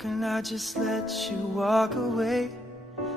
can I just let you walk away?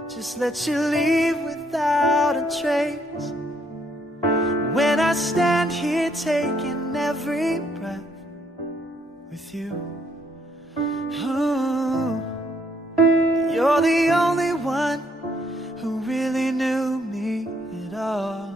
Just let you leave without a trace. When I stand here taking every breath with you. Ooh, you're the only one who really knew me at all.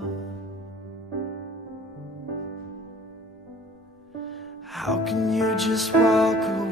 How can you just walk away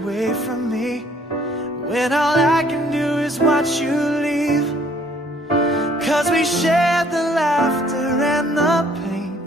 you leave? Cause we shared the laughter and the pain,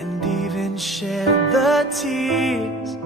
and even shared the tears.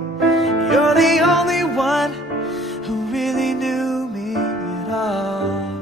You're the only one who really knew me at all.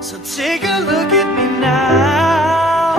So take a look at me now.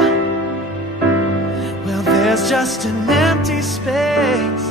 Well, there's just an empty space,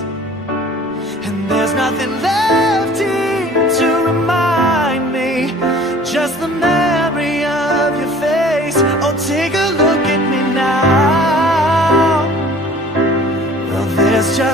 and there's nothing left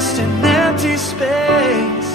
just an empty space,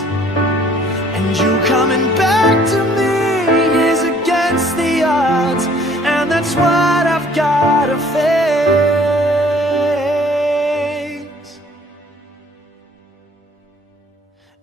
and you coming back to me is against the odds, and that's what I've gotta face.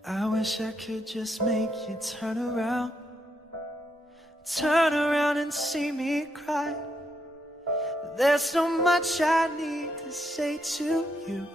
I wish I could just make you turn around, turn around and see me cry. There's so much I need to say to you.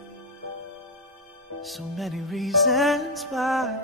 So many reasons why.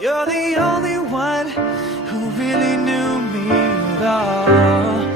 You're the only one who really knew me at all.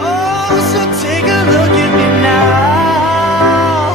Oh, so take a look at me now.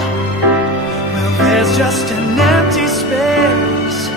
Well, there's just an empty space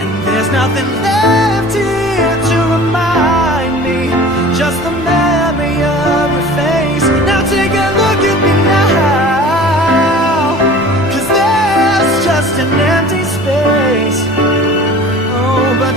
And there's nothing left here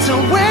to wait